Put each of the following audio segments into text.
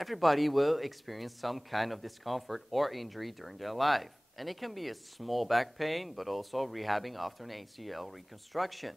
Everybody will experience some kind of discomfort or injury during their life. And it can be a small back pain, but also rehabbing after an ACL reconstruction.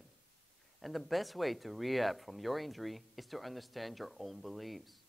And the best way to rehab from your injury is to understand your own beliefs.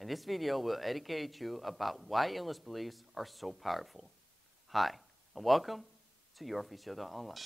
And this video will educate you about why illness beliefs are so powerful. Hi, and welcome to Your Physio Online.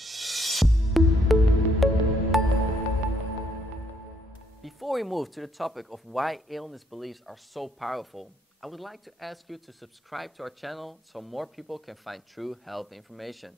Before we move to the topic of why illness beliefs are so powerful, I would like to ask you to subscribe to our channel so more people can find true health information.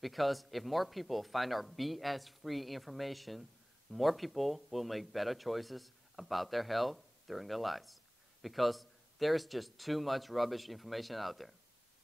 Because if more people find our BS free information, more people will make better choices about their health during their lives. Because there's just too much rubbish information out there.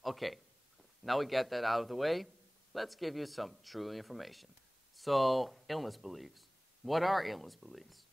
Okay, now we get that out of the way, let's give you some true information. So, illness beliefs. What are illness beliefs?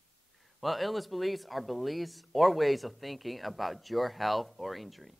Well, illness beliefs are beliefs or ways of thinking about your health or injury.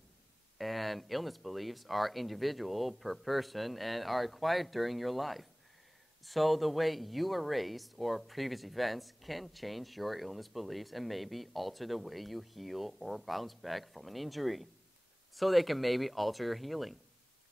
And illness beliefs are individual per person and are acquired during your life. So the way you were raised or previous events can change your illness beliefs and maybe alter the way you heal or bounce back from an injury. So they can maybe alter your healing.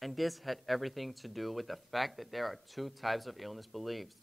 And this had everything to do with the fact that there are two types of illness beliefs.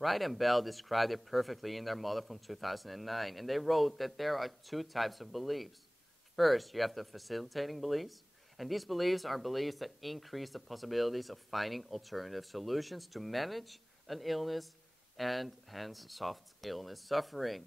Wright and Bell described it perfectly in their model from 2009, and they wrote that there are two types of beliefs. First, you have the facilitating beliefs, and these beliefs are beliefs that increase the possibilities of finding alternative solutions to manage an illness and hence soft illness suffering.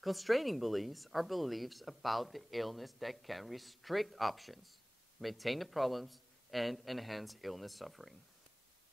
Constraining beliefs are beliefs about the illness that can restrict options, maintain the problems, and enhance illness suffering.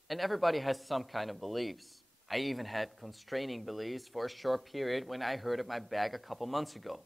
And everybody has some kind of beliefs. I even had constraining beliefs for a short period when I hurt my back a couple months ago.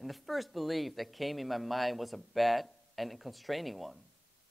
And the first belief that came in my mind was a bad and a constraining one.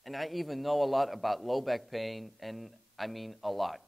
And I even know a lot about low back pain, and I mean a lot.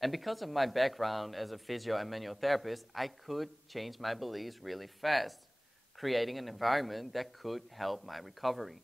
And because of my background as a physio and manual therapist, I could change my beliefs really fast, creating an environment that could help my recovery.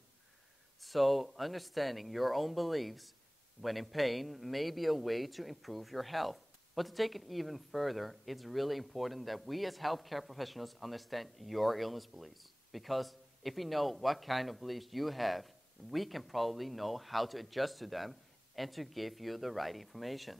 So, understanding your own beliefs when in pain may be a way to improve your health. But to take it even further, it's really important that we as healthcare professionals understand your illness beliefs. Because if we know what kind of beliefs you have, we can probably know how to adjust to them and to give you the right information.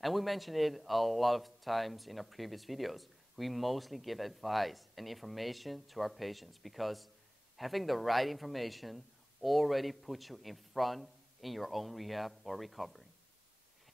And we mentioned it a lot of times in our previous videos. We mostly give advice and information to our patients because having the right information already puts you in front in your own rehab or recovery.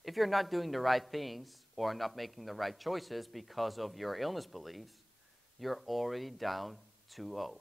If you're not doing the right things or not making the right choices because of your illness beliefs, you're already down 2-0.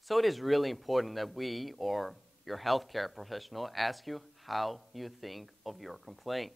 So it is really important that we or your healthcare professional ask you how you think of your complaint.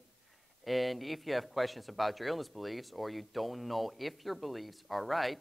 And if you have questions about your illness beliefs or you don't know if your beliefs are right,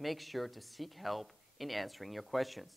make sure to seek help in answering your questions.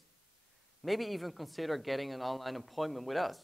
Maybe even consider getting an online appointment with us.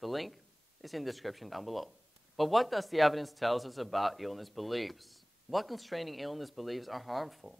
The link is in the description down below. But what does the evidence tell us about illness beliefs? What constraining illness beliefs are harmful?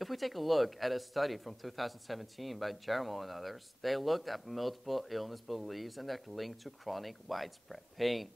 If we take a look at a study from 2017 by Jeremo and others, they looked at multiple illness beliefs and their link to chronic widespread pain.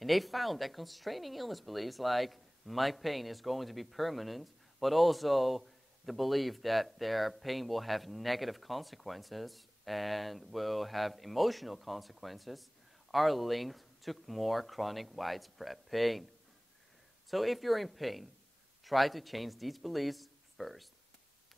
And they found that constraining illness beliefs like my pain is going to be permanent, but also the belief that their pain will have negative consequences and will have emotional consequences are linked to more chronic widespread pain. So if you're in pain, try to change these beliefs first.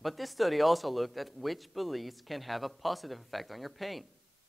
But this study also looked at which beliefs can have a positive effect on your pain.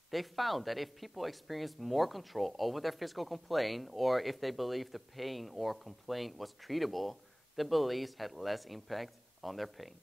They found that if people experience more control over their physical complaint, or if they believed the pain or complaint was treatable, the beliefs had less impact on their pain.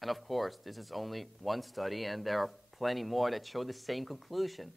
And of course, this is only one study, and there are plenty more that show the same conclusion.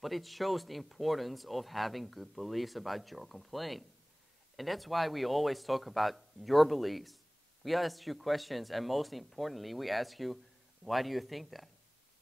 But it shows the importance of having good beliefs about your complaint. And that's why we always talk about your beliefs. We ask you questions, and most importantly, we ask you, why do you think that?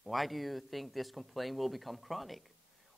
Why do you think this complaint will become chronic?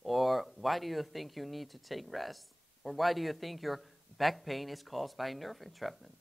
Or why do you think you need to take rest? Or why do you think your back pain is caused by nerve entrapment?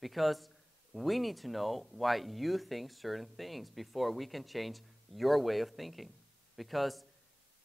Because we need to know why you think certain things before we can change your way of thinking. Because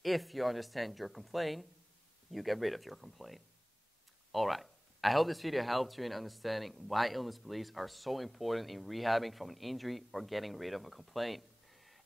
if you understand your complaint, you get rid of your complaint. All right, I hope this video helped you in understanding why illness beliefs are so important in rehabbing from an injury or getting rid of a complaint.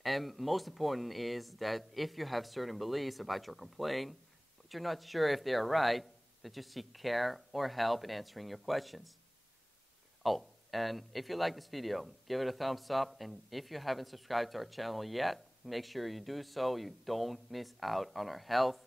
And most important is that if you have certain beliefs about your complaint, but you're not sure if they are right, that you seek care or help in answering your questions. Oh, and if you like this video, give it a thumbs up. And if you haven't subscribed to our channel yet, make sure you do so you don't miss out on our health,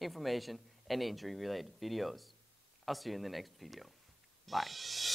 information, and injury related videos. I'll see you in the next video. Bye.